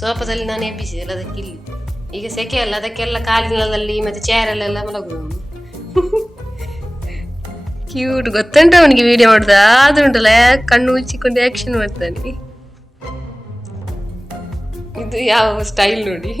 ಸೋಫಾದಲ್ಲಿ ನಾನು ಎಬ್ಬಿಸಿದೆಲ್ಲ ಅದಕ್ಕೆ ಇಲ್ಲಿ ಈಗ ಸೆಕೆ ಅಲ್ಲ ಅದಕ್ಕೆಲ್ಲ ಕಾಲಿನಲ್ಲಿ ಮತ್ತೆ ಚೇರಲ್ಲೆಲ್ಲ ಮಲಗುದು. ಕ್ಯೂಟ್ ಗೊತ್ತುಂಟ ಅವನಿಗೆ ವಿಡಿಯೋ ಮಾಡ್ದ? ಆದ್ರೂ ಉಂಟಲ್ಲ ಕಣ್ಣು ಉಚ್ಚಿಕೊಂಡು ಆಕ್ಷನ್ ಮಾಡ್ತಾನೆ? ಇದು ಯಾವ ಸ್ಟೈಲ್ ನೋಡಿ.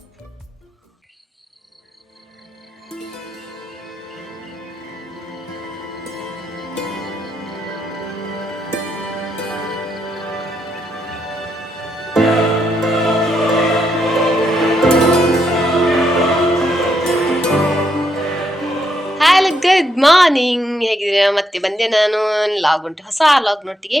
ಮಾರ್ನಿಂಗ್ ಹೇಗಿದ್ದೀರಾ ಮತ್ತೆ ಬಂದೆ ನಾನು ಲಾಗ್ ಉಂಟು. ಹೊಸ ಲಾಗ್ ನೋಟಿಗೆ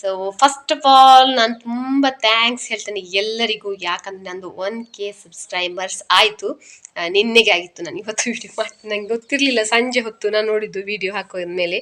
ಸೊ ಫಸ್ಟ್ ಆಫ್ ಆಲ್ ನಾನು ತುಂಬ ಥ್ಯಾಂಕ್ಸ್ ಹೇಳ್ತೇನೆ ಎಲ್ಲರಿಗೂ. ಯಾಕಂದ್ರೆ ನಂದು ಒನ್ ಕೆ ಸಬ್ಸ್ಕ್ರೈಬರ್ಸ್ ಆಯಿತು. ನಿನ್ನೆಗೆ ಆಗಿತ್ತು. ನಾನು ಇವತ್ತು ವಿಡಿಯೋ ಮಾಡ್ತೀನಿ. ನಂಗೆ ಗೊತ್ತಿರಲಿಲ್ಲ. ಸಂಜೆ ಹೊತ್ತು ನಾನು ನೋಡಿದ್ದು ವಿಡಿಯೋ ಹಾಕೋದ ಮೇಲೆ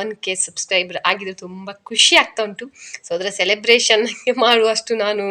ಒನ್ ಕೆ ಸಬ್ಸ್ಕ್ರೈಬರ್ ಆಗಿದ್ರೆ ತುಂಬ ಖುಷಿ ಆಗ್ತಾ ಉಂಟು. ಸೊ ಅದರ ಸೆಲೆಬ್ರೇಷನ್ ನನಗೆ ಮಾಡುವಷ್ಟು ನಾನು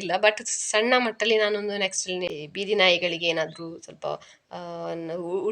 ಇಲ್ಲ. ಬಟ್ ಸಣ್ಣ ಮಟ್ಟಲ್ಲಿ ನಾನೊಂದು ನೆಕ್ಸ್ಟ್ ಬೀದಿ ನಾಯಿಗಳಿಗೆ ಏನಾದರೂ ಸ್ವಲ್ಪ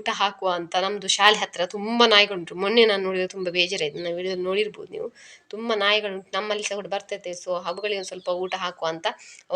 ಊಟ ಹಾಕುವ ಅಂತ ನಮ್ಮದು ಶಾಲೆ ಹತ್ರ ತುಂಬ ನಾಯಿಗಳುಂಟು ಮೊನ್ನೆ ನಾನು ನೋಡಿದ್ರೆ ತುಂಬ ಬೇಜಾರಾಯಿತು. ನಾನು ವಿಡಿಯೋ ನೋಡಿರ್ಬೋದು ನೀವು. ತುಂಬ ನಾಯಿಗಳುಂಟು. ನಮ್ಮಲ್ಲಿ ಸಹ ಕೂಡ ಬರ್ತೈತೆ. ಸೊ ಒಂದು ಸ್ವಲ್ಪ ಊಟ ಹಾಕುವ ಅಂತ.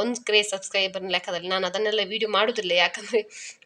ಒಂದು ಕ್ರೇ ಸಬ್ಸ್ಕ್ರೈಬರ್ನ ಲೆಕ್ಕದಲ್ಲಿ ನಾನು ಅದನ್ನೆಲ್ಲ ವಿಡಿಯೋ ಮಾಡೋದಿಲ್ಲ. ಯಾಕಂದರೆ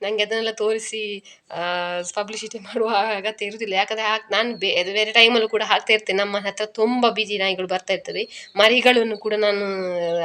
ನನಗೆ ಅದನ್ನೆಲ್ಲ ತೋರಿಸಿ ಪಬ್ಲಿಸಿಟಿ ಮಾಡುವ ಅಗತ್ಯ ಇರುವುದಿಲ್ಲ ಯಾಕಂದರೆ ಹಾಕಿ, ನಾನು ಬೇ ಬೇರೆ ಟೈಮಲ್ಲೂ ಕೂಡ ಹಾಕ್ತಾ ಇರ್ತೇನೆ. ನಮ್ಮ ಹತ್ರ ತುಂಬ ಬಿಜಿ ನಾಯಿಗಳು ಬರ್ತಾ ಇರ್ತವೆ. ಮರಿಗಳನ್ನು ಕೂಡ ನಾನು,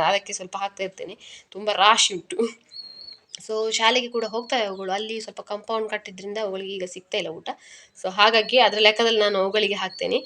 ಅದಕ್ಕೆ ಸ್ವಲ್ಪ ಹಾಕ್ತಾ ಇರ್ತೇನೆ. ತುಂಬ ರಾಶಿ ಉಂಟು. ಸೊ ಶಾಲೆಗೆ ಕೂಡ ಹೋಗ್ತವೆ ಅವುಗಳು ಅಲ್ಲಿ ಸ್ವಲ್ಪ ಕಾಂಪೌಂಡ್ ಕಟ್ಟಿದ್ರಿಂದ ಅವುಗಳಿಗೆ ಈಗ ಸಿಗ್ತಾ ಇಲ್ಲ ಊಟ. ಸೊ ಹಾಗಾಗಿ ಅದರ ಲೆಕ್ಕದಲ್ಲಿ ನಾನು ಅವುಗಳಿಗೆ ಹಾಕ್ತೇನೆ.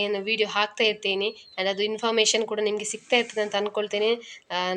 ಏನು ವಿಡಿಯೋ ಹಾಕ್ತಾ ಇರ್ತೇನೆ. ಆ್ಯಂಡ್ ಅದು ಇನ್ಫಾರ್ಮೇಷನ್ ಕೂಡ ನಿಮಗೆ ಸಿಗ್ತಾ ಇರ್ತದೆ ಅಂತ ಅಂದ್ಕೊಳ್ತೇನೆ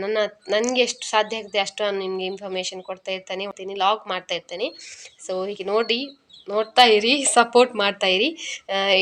ನನ್ನ, ನನಗೆ ಎಷ್ಟು ಸಾಧ್ಯ ಆಗುತ್ತೆ ಅಷ್ಟು ನಾನು ನಿಮಗೆ ಇನ್ಫಾರ್ಮೇಷನ್ ಕೊಡ್ತಾ ಇರ್ತೇನೆ. ಮತ್ತೆ ಲಾಗ್ ಮಾಡ್ತಾ ಇರ್ತೇನೆ. ಸೊ ಹೀಗೆ ನೋಡಿ, ನೋಡ್ತಾ ಇರಿ ಸಪೋರ್ಟ್ ಮಾಡ್ತಾ ಇರಿ.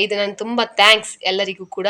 ಇದು ನಾನು ತುಂಬ ಥ್ಯಾಂಕ್ಸ್ ಎಲ್ಲರಿಗೂ ಕೂಡ.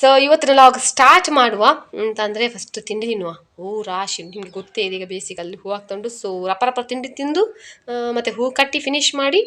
ಸೊ ಇವತ್ತು ಲಾಗ್ ಸ್ಟಾರ್ಟ್ ಮಾಡುವ. ಅಂತಂದರೆ ಫಸ್ಟ್ ತಿಂಡಿ ತಿನ್ನುವ. ಹೂ, ರಾಶಿ, ನಿಮಗೆ ಗೊತ್ತೇ ಇದೆ. ಈಗ ಬೇಸಿಗಲ್ಲಿ ಹೂ ಹಾಕ್ಕೊಂಡು ಸೊ ರಪ ರಪ ತಿಂಡಿ ತಿಂದು ಮತ್ತೆ ಹೂ ಕಟ್ಟಿ ಫಿನಿಶ್ ಮಾಡಿ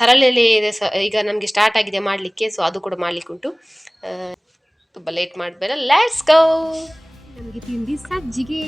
ತರಲೆಲೆ ಇದೆ ಈಗ ನಮಗೆ ಸ್ಟಾರ್ಟ್ ಆಗಿದೆ ಮಾಡಲಿಕ್ಕೆ ಸೊ ಅದು ಕೂಡ ಮಾಡಲಿಕ್ಕೆ ಉಂಟು. ತುಂಬ ಲೇಟ್ ಮಾಡಬೇಡ. ಲೆಟ್ಸ್ ಗೋ ನಮಗೆ ತಿಂಡಿ ಸಜ್ಜಿಗೆ.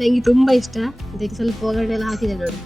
ನನಗೆ ತುಂಬ ಇಷ್ಟ. ಅದಕ್ಕೆ ಸ್ವಲ್ಪ ಒಗ್ಗರಣೆ ಎಲ್ಲ ಹಾಕಿದೆ ನೋಡಿ.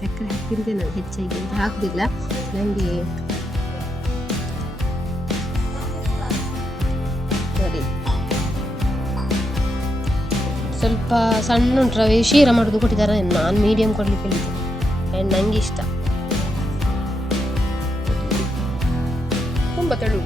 ಸಕ್ಕರೆ ಹಾಕಿ ತಿಂತೇನೆ ನಾನು, ಹೆಚ್ಚಾಗಿ ಹಾಕುದಿಲ್ಲ. ನನಗೆ ಸ್ವಲ್ಪ ಸಣ್ಣ ಉಂಟು ರವೆ ಶೀರ ಮಾಡೋದು ಕೊಟ್ಟಿದ್ದಾರೆ. ನಾನು ಮೀಡಿಯಂ ಕೊಡ್ಲಿಕ್ಕೆ ಹೇಳಿದ್ದೆ. ಆ್ಯಂಡ್ ನನಗೆ ಇಷ್ಟ. ತುಂಬ ತೆಳು.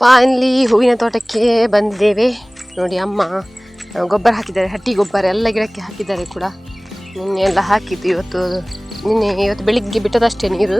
ಫೈನ್ಲಿ ಹೂವಿನ ತೋಟಕ್ಕೆ ಬಂದಿದ್ದೇವೆ. ನೋಡಿ ಅಮ್ಮ ಗೊಬ್ಬರ ಹಾಕಿದ್ದಾರೆ. ಹಟ್ಟಿ ಗೊಬ್ಬರ ಎಲ್ಲ ಗಿಡಕ್ಕೆ ಹಾಕಿದ್ದಾರೆ ಕೂಡ. ನಿನ್ನೆ ಎಲ್ಲ ಹಾಕಿದ್ದು ಇವತ್ತು ನಿನ್ನೆ ಇವತ್ತು ಬೆಳಿಗ್ಗೆ ಬಿಟ್ಟದಷ್ಟೇ ನೀರು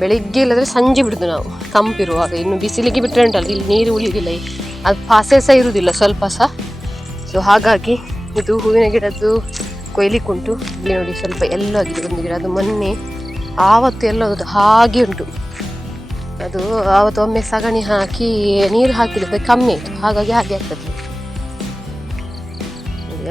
ಬೆಳಿಗ್ಗೆ ಇಲ್ಲದ್ರೆ ಸಂಜೆ ಬಿಡುದು ನಾವು ತಂಪಿರುವಾಗ ಇನ್ನು ಬಿಸಿಲಿಗೆ ಬಿಟ್ಟರೆ ಉಂಟಲ್ಲ ಇಲ್ಲಿ ನೀರು ಉಳಿದಿಲ್ಲ ಅದು ಪಾಸೆ ಸಹ ಇರುವುದಿಲ್ಲ, ಸ್ವಲ್ಪ ಸಹ. ಸೊ ಹಾಗಾಗಿ ಇದು ಹೂವಿನ ಗಿಡದ್ದು ಕೊಯ್ಲಿಕ್ಕುಂಟು ಇಲ್ಲಿ ನೋಡಿ ಸ್ವಲ್ಪ ಎಲ್ಲೋ ಆಗಿದೆ ಒಂದು ಗಿಡ. ಅದು ಮೊನ್ನೆ ಆವತ್ತು ಎಲ್ಲೋದು ಹಾಗೆ ಉಂಟು. ಅದು ಆವತ್ತು ಒಮ್ಮೆ ಸಗಣಿ ಹಾಕಿ ನೀರು ಹಾಕಿದ್ರೆ ಕಮ್ಮಿ ಆಯಿತು. ಹಾಗಾಗಿ ಹಾಗೆ ಆಗ್ತದೆ.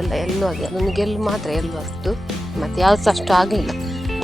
ಎಲ್ಲ ಎಲ್ಲೂ ಆಗಿದೆ. ಅದೊಂದು ಗೆಲ್ಲು ಮಾತ್ರ ಎಲ್ಲೋ ಆಗ್ತು. ಮತ್ತು ಯಾವ್ದು ಸಹ ಅಷ್ಟು ಆಗಲಿಲ್ಲ.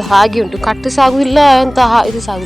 ಹಾಗೆ ಉಂಟು. ಕಟ್ಟು ಇಲ್ಲ ಅಂತ ಇದು ಸಹ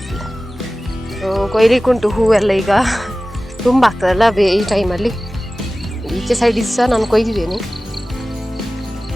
ಕೊಯ್ಲಿಕ್ಕೆ ಉಂಟು ಹೂವೆಲ್ಲ ಈಗ. ತುಂಬ ಆಗ್ತದಲ್ಲ ಬೇ- ಈ ಟೈಮಲ್ಲಿ ಈಚೆ ಸೈಡ್ ಸಹ ನಾನು ಕೊಯ್ದಿದ್ದೇನೆ.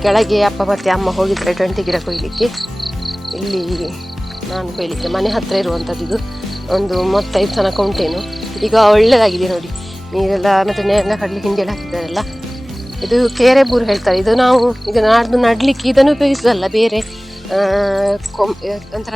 ಕೆಳಗೆ ಅಪ್ಪ ಮತ್ತು ಅಮ್ಮ ಹೋಗಿದ್ದಾರೆ ಟ್ವೆಂಟಿ ಗಿಡ ಕೊಯ್ಲಿಕ್ಕೆ. ಇಲ್ಲಿ ನಾನು ಕೊಯ್ಲಿಕ್ಕೆ ಮನೆ ಹತ್ತಿರ ಇರುವಂಥದ್ದು ಇದು. ಒಂದು ಮೂವತ್ತೈದು ತನಕ ಉಂಟೇನು. ಈಗ ಒಳ್ಳೆಯದಾಗಿದೆ ನೋಡಿ. ನೀರೆಲ್ಲ ಮತ್ತು ನೆಲ ಕಡಲಿ ಹಿಂದೆಲ್ಲ ಹಾಕಿದ್ದಾರೆಲ್ಲ. ಇದು ಕೇರೆ ಬೂರು ಹೇಳ್ತಾರೆ. ಇದು ನಾವು ಈಗ ನಾಡ್ದು ನಡ್ಲಿಕ್ಕೆ ಇದನ್ನು ಉಪಯೋಗಿಸೋದಲ್ಲ, ಬೇರೆ. ಒಂಥರ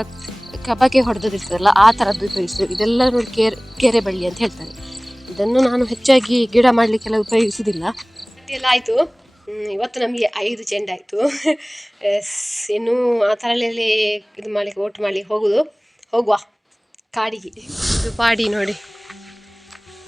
ಕಬಕ್ಕೆ ಹೊಡೆದಿರ್ತದಲ್ಲ ಆ ಥರದ್ದು ಉಪಯೋಗಿಸ್ತೇವೆ ಇದೆಲ್ಲ ನೋಡಿ ಕೇರೆ ಕೆರೆ ಬಳ್ಳಿ ಅಂತ ಹೇಳ್ತಾರೆ. ಇದನ್ನು ನಾನು ಹೆಚ್ಚಾಗಿ ಗಿಡ ಮಾಡಲಿಕ್ಕೆಲ್ಲ ಉಪಯೋಗಿಸುವುದಿಲ್ಲ. ಎಲ್ಲ ಆಯಿತು. ಇವತ್ತು ನಮಗೆ ಐದು ಚೆಂಡ ಆಯಿತು. ಇನ್ನೂ ಆ ಥರಲ್ಲೇ ಇದು ಮಾಡಲಿಕ್ಕೆ ಓಟ್ ಮಾಡಲಿಕ್ಕೆ ಹೋಗೋದು. ಹೋಗುವ. ಕಾಡಿಗೆ. ಇದು ಪಾಡಿ ನೋಡಿ.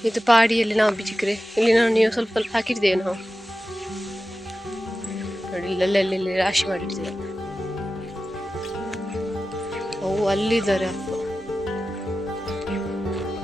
ಇದು ಪಾಡಿಯಲ್ಲಿ ನಾವು ಬಿಜಿಕ್ರೆ ಇಲ್ಲಿ ನಾವು ನೀವು ಸ್ವಲ್ಪ ಸ್ವಲ್ಪ ಹಾಕಿರ್ತೇವೆ ನಾವು. ನೋಡಿ ಇಲ್ಲೆಲ್ಲ ರಾಶಿ ಮಾಡಿಟ್ಟಿದ್ದೇವೆ. ಅವು ಅಲ್ಲಿದ್ದಾರೆ ಅಪ್ಪ.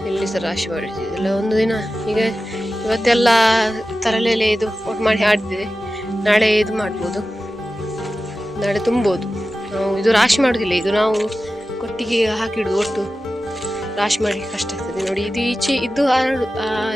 ಇಲ್ಲಿ ಸಹ ರಾಶಿ ಒಂದು ದಿನ. ಈಗ ಇವತ್ತೆಲ್ಲ ತರಲೆಲೆ ಇದು ಒಟ್ಟು ಮಾಡಿ ಆಡ್ತಿದೆ. ನಾಳೆ ಇದು ಮಾಡ್ಬೋದು. ನಾಳೆ ತುಂಬೋದು. ನಾವು ಇದು ರಾಶಿ ಮಾಡೋದಿಲ್ಲ, ಇದು ನಾವು ಕೊಟ್ಟಿಗೆ ಹಾಕಿಡುದು ಒಟ್ಟು. ರಾಶಿ ಮಾಡಿ ಕಷ್ಟ ಆಗ್ತದೆ. ನೋಡಿ, ಇದು ಈಚೆ, ಇದು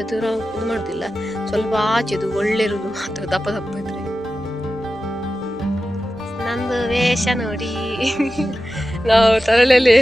ಇದು ನಾವು ಇದು ಮಾಡೋದಿಲ್ಲ. ಸ್ವಲ್ಪ ಆಚೆದು ಒಳ್ಳೆ ಇರೋದು ಮಾತ್ರ, ದಪ್ಪ ದಪ್ಪ ನಂದು ವೇಷ ನೋಡಿ. ನಾವು ತಲೆಯಲ್ಲಿ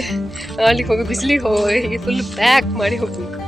ಅಲ್ಲಿಗೆ ಹೋಗಿ, ಬಿಸಿಲಿಗೆ ಹೋಗಿ ಫುಲ್ ಪ್ಯಾಕ್ ಮಾಡಿ ಹೋಗ್ಬೇಕು.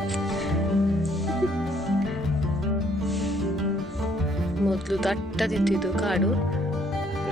ಮೊದಲು ದಟ್ಟದಿತ್ತಿದ್ದು ಕಾಡು,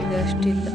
ಈಗ ಅಷ್ಟಿಲ್ಲ.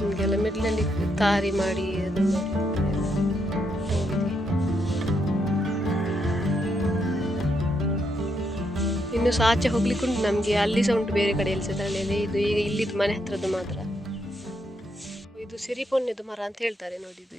ಹೀಗೆಲ್ಲ ಮಿಡ್ಲಲ್ಲಿ ತಾರಿ ಮಾಡಿ ಅದು ಇನ್ನು ಸಹ ಆಚೆ ಹೋಗ್ಲಿಕ್ಕೆ ಉಂಟು ನಮಗೆ, ಅಲ್ಲಿ ಸಹ ಉಂಟು ಬೇರೆ ಕಡೆ ಎಲ್ಲಿ ತಲೆಯಲ್ಲಿ ಇದು ಈಗ ಇಲ್ಲಿದ್ದು ಮನೆ ಹತ್ರದ್ದು ಮಾತ್ರ. ಇದು ಸಿರಿಪೊನ್ನೆದು ಮರ ಅಂತ ಹೇಳ್ತಾರೆ ನೋಡಿ ಇದು.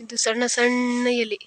ಇದು ಸಣ್ಣ ಸಣ್ಣ ಎಲೆ.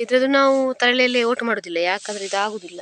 ಇದರದ್ದು ನಾವು ತರಳೆಯಲ್ಲಿ ಓಟ್ ಮಾಡೋದಿಲ್ಲ, ಯಾಕಂದ್ರೆ ಇದು ಆಗುದಿಲ್ಲ.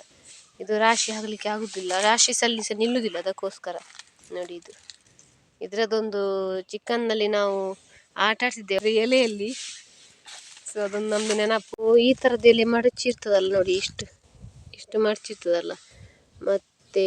ಇದು ರಾಶಿ ಆಗಲಿಕ್ಕೆ ಆಗುದಿಲ್ಲ. ರಾಶಿ ಸಲ್ಲಿಸ ನಿಲ್ಲುದಿಲ್ಲ ಅದಕ್ಕೋಸ್ಕರ ನೋಡಿ ಇದು. ಇದರದೊಂದು ಚಿಕ್ಕನ್ನಲ್ಲಿ ನಾವು ಆಟ ಆಡ್ತಿದ್ದೇವೆ. ಎಲೆಯಲ್ಲಿ. ಸೊ ಅದೊಂದು ನಮ್ದು ನೆನಪು. ಈ ಥರದ್ದು ಎಲೆ ಮಡಚಿರ್ತದಲ್ಲ ನೋಡಿ ಇಷ್ಟು. ಇಷ್ಟು ಮಡಚಿರ್ತದಲ್ಲ ಮತ್ತೆ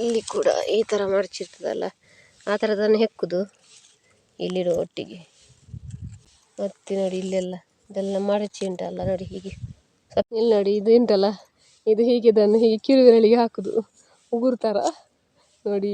ಇಲ್ಲಿ ಕೂಡ ಈ ಥರ ಮಡಚಿರ್ತದಲ್ಲ ಆ ಥರದನ್ನು ಹೆಕ್ಕುದು ಇಲ್ಲಿರೋ ಒಟ್ಟಿಗೆ. ಮತ್ತೆ ನೋಡಿ ಇಲ್ಲೆಲ್ಲ. ಇದೆಲ್ಲ ಮಡಚಿ ಉಂಟಲ್ಲ ನೋಡಿ ಹೀಗೆ. ಇಲ್ಲಿ ನೋಡಿ ಇದು ಉಂಟಲ್ಲ. ಇದು ಹೀಗೆ ಇದನ್ನು ಹೀಗೆ ಕಿರುಗಳಿಗೆ ಹಾಕುದು. ಉಗುರು ಥರ ನೋಡಿ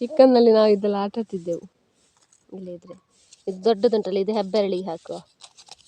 ಚಿಕ್ಕನ್ನಲ್ಲಿ ನಾವು ಇದೆಲ್ಲ ಆಟಾಡ್ತಿದ್ದೆವು ಇಲ್ಲೇ ಇದ್ರೆ. ಇದು ದೊಡ್ಡದುಂಟಲ್ಲ, ಇದು ಹೆಬ್ಬೆರಳಿಗೆ ಹಾಕುವ.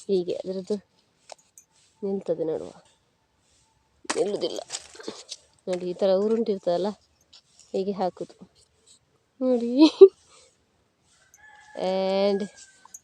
ಹೀಗೆ, ಅದರದ್ದು ನಿಲ್ತದೆ ನೋಡುವ. ನಿಲ್ಲುವುದಿಲ್ಲ ನೋಡಿ, ಈ ಥರ ಉರುಂಟಿರ್ತದಲ್ಲ ಹೀಗೆ ಹಾಕೋದು. ನೋಡಿ. ಆ್ಯಂಡ್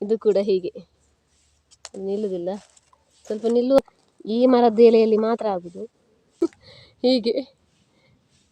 ಇದು ಕೂಡ ಹೀಗೆ. ನಿಲ್ಲುವುದಿಲ್ಲ ಸ್ವಲ್ಪ ನಿಲ್ಲುವ, ಈ ಮರದ ಎಲೆಯಲ್ಲಿ ಮಾತ್ರ ಆಗುವುದು ಹೀಗೆ.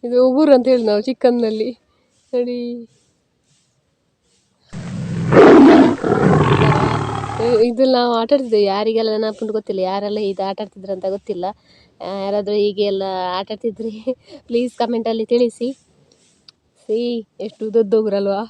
ಇದು ಉಗುರು ಅಂತ ಹೇಳಿ ನಾವು ಚಿಕ್ಕಂದಿನಲ್ಲಿ ನೋಡಿ. ಇದು ನಾವು ಆಟಾಡ್ತಿದ್ದೇವೆ. ಯಾರಿಗೆಲ್ಲ ನೆನಪುಂಟು ಗೊತ್ತಿಲ್ಲ. ಯಾರೆಲ್ಲ ಇದು ಆಟಾಡ್ತಿದ್ರು ಅಂತ ಗೊತ್ತಿಲ್ಲ. ಯಾರಾದರೂ ಹೀಗೆ ಎಲ್ಲ ಆಟಾಡ್ತಿದ್ರಿ ಪ್ಲೀಸ್ ಕಮೆಂಟಲ್ಲಿ ತಿಳಿಸಿ. ಸಿ, ಎಷ್ಟು ಉದ್ದದ್ದೋಗ್ರಲ್ವಾ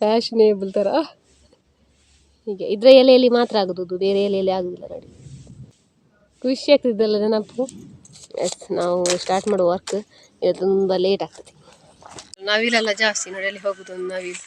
ಫ್ಯಾಷನೇಬಲ್ ಥರ ಹೀಗೆ, ಇದರ ಎಲೆಯಲ್ಲಿ ಮಾತ್ರ ಆಗೋದು ಬೇರೆ ಎಲೆಯಲ್ಲಿ ಆಗೋದಿಲ್ಲ ನೋಡಿ. ಖುಷಿ ಆಗ್ತಿದ್ದಲ್ಲ ನೆನಪು? ಎಸ್ ನಾವು ಸ್ಟಾರ್ಟ್ ಮಾಡುವ ವರ್ಕ್ ಇದು ತುಂಬ ಲೇಟ್ ಆಗ್ತದೆ. ನವಿಲೆಲ್ಲ ಜಾಸ್ತಿ ನೋಡಿ ಹೋಗೋದು ಒಂದು ನವಿಲು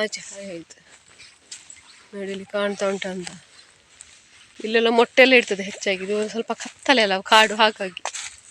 ಆಚೆ ಇಲ್ಲಿ ಕಾಣ್ತಾ ಉಂಟು ಅಂತ. ಇಲ್ಲೆಲ್ಲ ಮೊಟ್ಟೆ ಎಲ್ಲ ಇರ್ತದೆ ಹೆಚ್ಚಾಗಿ. ಇದು ಸ್ವಲ್ಪ ಕತ್ತಲೆ ಅಲ್ಲ, ಕಾಡು ಹಾಗಾಗಿ.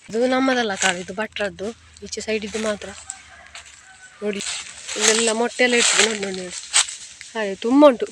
ಇದು ನಮ್ಮದಲ್ಲ ಕಾಡು ಇದು ಭಟ್ರದ್ದು. ಈಚೆ ಸೈಡ್ ಇದು ಮಾತ್ರ. ನೋಡಿ, ಇಲ್ಲೆಲ್ಲ ಮೊಟ್ಟೆ ಎಲ್ಲ ಇರ್ತದೆ ನೋಡಿ ನೋಡಿ ನೋಡಿ. ಹಾಗೆ ತುಂಬ ಉಂಟು.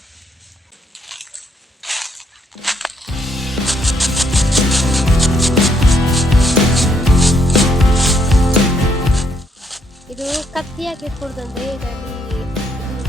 ಇದು ಕತ್ತಿ ಹಾಕಿ ಇದರಲ್ಲಿ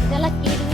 ಇದೆಲ್ಲ ಕೀಡು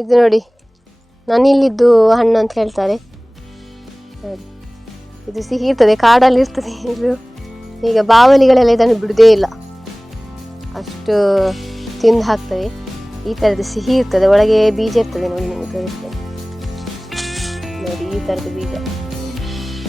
ಇದು ನೋಡಿ. ನನಿಲಿದ್ದು ಹಣ್ಣು ಅಂತ ಹೇಳ್ತಾರೆ. ಇದು ಸಿಹಿ ಇರ್ತದೆ ಕಾಡಲ್ಲಿ ಇರ್ತದೆ ಇದು. ಈಗ ಬಾವಲಿಗಳೆಲ್ಲ ಇದನ್ನು ಬಿಡೋದೇ ಇಲ್ಲ. ಅಷ್ಟು ತಿಂದು ಹಾಕ್ತವೆ. ಈ ಥರದ್ದು ಸಿಹಿ ಇರ್ತದೆ, ಒಳಗೆ ಬೀಜ ಇರ್ತದೆ ನೋಡಿ ನಿಮಗೆ ತೋರಿಸ್ತೇನೆ. ನೋಡಿ, ಈ ಥರದ್ದು ಬೀಜ.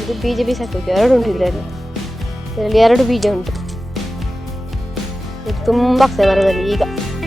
ಇದು ಬೀಜ ಬೀಸಾಕಬೇಕು, ಎರಡು ಉಂಟು ಇದರಲ್ಲಿ. ಇದರಲ್ಲಿ ಎರಡು ಬೀಜ ಉಂಟು. ಇದು ತುಂಬ ಆಗ್ತದೆ ಮರದಲ್ಲಿ ಈಗ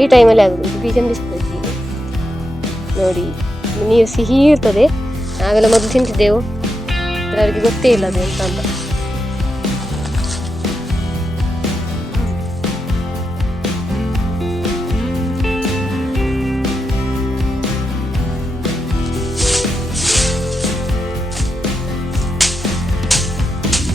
ಈ ಟೈಮಲ್ಲಿ ಆಗುದು. ಬೀಜ ಈಗ ನೋಡಿ ನೀರು ಸಿಹಿ ಇರ್ತದೆ. ನಾವೆಲ್ಲ ಮೊದಲು ತಿಂತಿದ್ದೆವು. ಅವರಿಗೆ ಗೊತ್ತೇ ಇಲ್ಲ ಅದು ಅಂತ.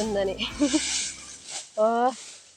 ಬಂದಾನೆ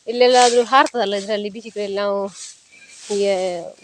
ಇಲ್ಲೆಲ್ಲಾದ್ರೂ ಹಾರ್ತದಲ್ಲ ಇದರಲ್ಲಿ ಬೀಚಿಕರಲ್ಲಿ ನಾವು ಹೀಗೆ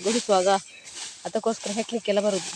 ಗುಡಿಸುವಾಗ ಅದಕ್ಕೋಸ್ಕರ ಹೆಕ್ಲಿಕ್ಕೆಲ್ಲ ಬರುದು.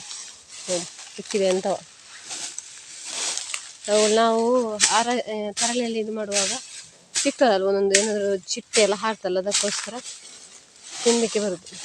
ನೋಡಿ ಸಿಕ್ಕಿದೆ ಅಂತವ ಅವುಗಳು ನಾವು ಆರ ತರಲೆಯಲ್ಲಿ ಇದು ಮಾಡುವಾಗ ಸಿಗ್ತದಲ್ಲ, ಒಂದೊಂದು ಏನಾದರೂ ಚಿಟ್ಟೆ ಎಲ್ಲ ಹಾರ್ತಲ್ಲ, ಅದಕ್ಕೋಸ್ಕರ ತಿನ್ನಲಿಕ್ಕೆ ಬರುದು.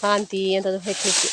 ಕಾಂತಿ ಎಂಥದ್ದು ಹೆಕ್ಲಿಕ್ಕೆ.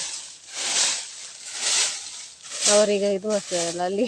ಅವರೀಗ ಇದು ಮಾಡ್ತಾರಲ್ಲ ಅಲ್ಲಿ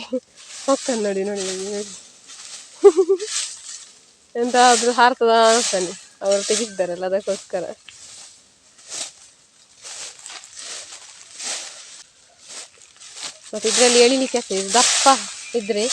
ಹೋಗ್ತಾನೆ ನೋಡಿ ನೋಡಿ ನೋಡಿ, ಎಂತಾದ್ರೂ ಹಾರ್ತದ ಅನ್ಸ್ತಾನೆ ಅವರು ತೆಗಿಸಿದ್ದಾರಲ್ಲ ಅದಕ್ಕೋಸ್ಕರ. ಮತ್ತೆ ಇದರಲ್ಲಿ ಎಳಿಲಿಕ್ಕೆ ಆಗ್ತದೆ ದಪ್ಪ ಇದ್ರೆ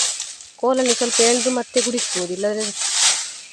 ಕೋಲಲ್ಲಿ ಸ್ವಲ್ಪ ಎಳೆದು ಮತ್ತೆ ಗುಡಿಸ್ಬೋದು ಇಲ್ಲದ್ರೆ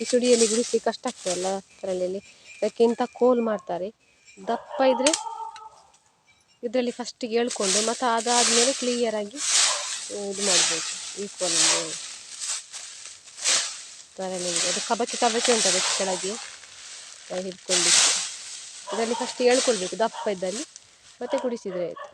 ಈ ಸುಡಿಯಲ್ಲಿ ಗುಡಿಸಿ ಕಷ್ಟ ಆಗ್ತದಲ್ಲ ಅದರಲ್ಲಿ ಅದಕ್ಕೆ ಇಂಥ ಕೋಲ್ ಮಾಡ್ತಾರೆ. ದಪ್ಪ ಇದ್ರೆ ಇದರಲ್ಲಿ ಫಸ್ಟಿಗೆ ಎಳ್ಕೊಂಡು ಮತ್ತು ಅದಾದಮೇಲೆ ಕ್ಲಿಯರಾಗಿ ಇದು ಮಾಡ್ಬೋದು. ಈ ಥರ ತರಲೆ ಅದು ಕಬಕ್ಕೆ ಕಬಕ್ಕೆ ಉಂಟು ಅದಕ್ಕೆ ಕೆಳಗೆ ಹಿಡ್ಕೊಂಡಿತ್ತು ಇದರಲ್ಲಿ ಫಸ್ಟ್ ಹೇಳ್ಕೊಳ್ಬೇಕು, ದಪ್ಪ ಇದ್ದಲ್ಲಿ. ಮತ್ತೆ ಕುಡಿಸಿದ್ರೆ ಆಯ್ತು.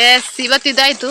ಎಸ್ ಇವತ್ತು ಇದಾಯಿತು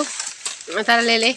ತರಲೆಲೆ.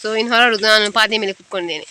ಸೊ ಇನ್ನು ಹೊರಡುದು ನಾನು ಪಾದೆ ಮೇಲೆ ಕುತ್ಕೊಂಡೇನೆ.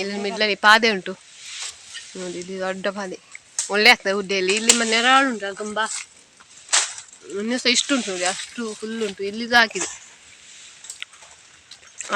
ಇಲ್ಲಿ ಮಿಡ್ಲಲ್ಲಿ ಪಾದೆ ಉಂಟು. ನೋಡಿ ಇದು ದೊಡ್ಡ ಪಾದೆ ಒಳ್ಳೆ ಆಗ್ತದೆ ಉಡ್ಡೆಯಲ್ಲಿ ಇಲ್ಲಿ ಮನೆ ರಾಳು ಉಂಟು ಮೊನ್ನೆ ಇನ್ನೂ ಸಹ ಇಷ್ಟು ಉಂಟು ನೋಡಿ, ಅಷ್ಟು ಫುಲ್ ಉಂಟು. ಇಲ್ಲಿದು ಹಾಕಿದೆ.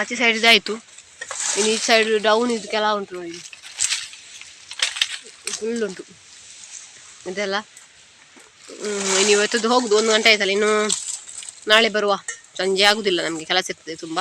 ಆಚೆ ಸೈಡ್ ಆಯಿತು. ಇನ್ನು ಈ ಸೈಡ್ ಡೌನ್ ಇದು ಕೆಲ ಉಂಟು ನೋಡಿ. ಫುಲ್ ಉಂಟು. ಇದೆಲ್ಲ ಇನ್ನು ಇವತ್ತದ್ದು ಹೋಗುದು. ಒಂದು ಗಂಟೆ ಆಯ್ತಲ್ಲ, ಇನ್ನು ನಾಳೆ ಬರುವ. ಸಂಜೆ ಆಗುದಿಲ್ಲ ನಮಗೆ. ಕೆಲಸ ಇರ್ತದೆ ತುಂಬ.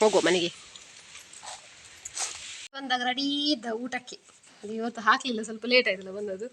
ಹೋಗುವ ಮನೆಗೆ. ಬಂದಾಗ ರೆಡಿ ಇದ್ದ ಊಟಕ್ಕೆ. ಇವತ್ತು ಹಾಕಲಿಲ್ಲ, ಸ್ವಲ್ಪ ಲೇಟ್ ಆಯ್ತಲ್ಲ ಬಂದದ್ದು.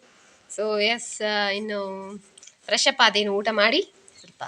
ಸೊ ಎಸ್ ಇನ್ನು ಫ್ರೆಶ್ ಅಪ್ ಆದ ಊಟ ಮಾಡಿ ಸ್ವಲ್ಪ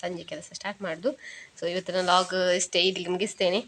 ಸಂಜೆ ಕೆಲಸ ಸ್ಟಾರ್ಟ್ ಮಾಡಿದ್ದು ಸೊ ಇವತ್ತಿನ ಲಾಗ್ ಇಷ್ಟೇ ಇಲ್ಲಿ ಮುಗಿಸ್ತೇನೆ.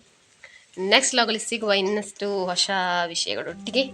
ನೆಕ್ಸ್ಟ್ ಲಾಗಲ್ಲಿ ಸಿಗುವ ಇನ್ನಷ್ಟು ಹೊಸ ವಿಷಯಗಳೊಟ್ಟಿಗೆ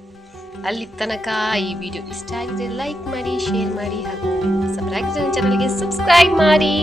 ಅಲ್ಲಿ ತನಕ ಈ ವಿಡಿಯೋ ಇಷ್ಟ ಆಗಿದೆ ಲೈಕ್ ಮಾಡಿ ಶೇರ್ ಮಾಡಿ ಹಾಗೂ ಸಬ್ಸ್ಕ್ರೈಬ್ ಚಾನಲ್ಗೆ ಸಬ್ಸ್ಕ್ರೈಬ್ ಮಾಡಿ.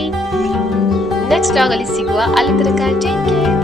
ನೆಕ್ಸ್ಟ್ ಲಾಗಲ್ಲಿ ಸಿಗುವ ಅಲ್ಲಿ ತನಕ ಟೇಕ್ ಕೇರ್